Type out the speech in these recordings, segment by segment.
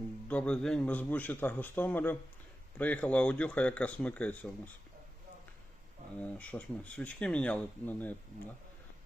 Добрий день, ми з Бучі та Гостомелю. Приїхала аудюха, яка смикається у нас. Е, Щось ми свічки міняли на неї. Да?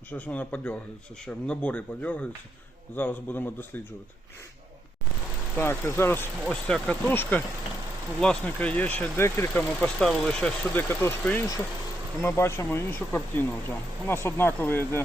Щось вона подергається, ще в наборі подергається. Зараз будемо досліджувати. Так, і зараз ось ця катушка. У власника є ще декілька. Ми поставили ще сюди катушку іншу. І ми бачимо іншу картину вже. У нас однаковий йде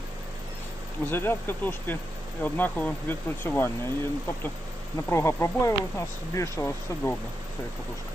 заряд катушки і однакове відпрацювання. І, ну, тобто напруга пробою у нас збільшилась, все добре, цієї катушки.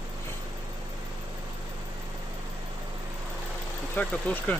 І Ця катушка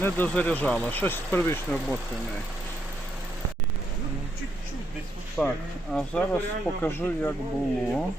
не дозаряджала, щось з первичною обмоткою в неї. Так, а зараз покажу як було.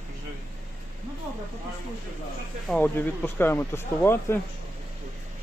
Ауді відпускаємо тестувати.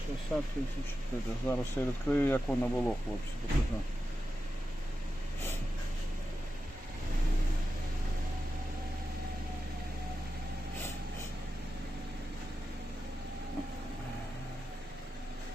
6034. Зараз я відкрию, як воно було, хлопці. Покажу.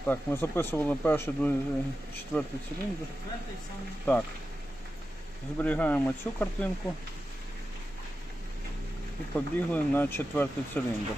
Так, ми записували перший, другий, четвертий циліндр. Так. Зберігаємо цю картинку і побігли на четвертий циліндр.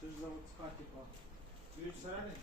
Ти ж заводська, типа. Ти всередині?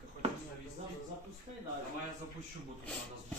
Ти хочеш? Запусти далі. Давай я запущу, бо тут треба. Е,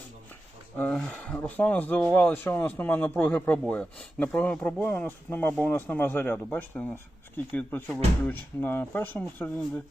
Руслана здивували, що у нас немає напруги пробою. Напруги пробою у нас тут немає, бо у нас немає заряду. Бачите, у нас скільки відпрацьовує ключ на першому циліндрі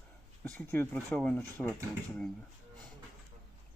і скільки відпрацьовує на четвертому циліндрі.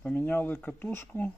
Поміняли катушку.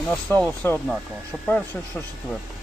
У нас стало все однаково, що перший, що четвертий.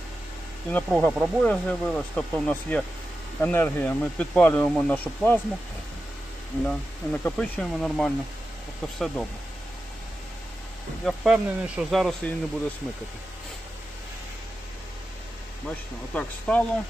І напруга пробою з'явилась, тобто у нас є енергія, ми підпалюємо нашу плазму. Да. І накопичуємо нормально. Тобто все добре. Я впевнений, що зараз її не буде смикати. Бачите, отак стало.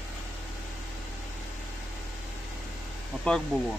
Отак було.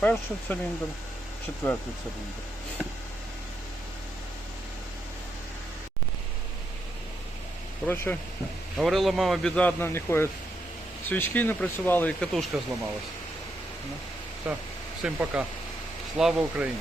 Перший циліндр, четвертий циліндр. Коротше, говорила мама, біда одна не ходить. Свічки не працювали і катушка зламалась. Все, всім пока. Слава Україні!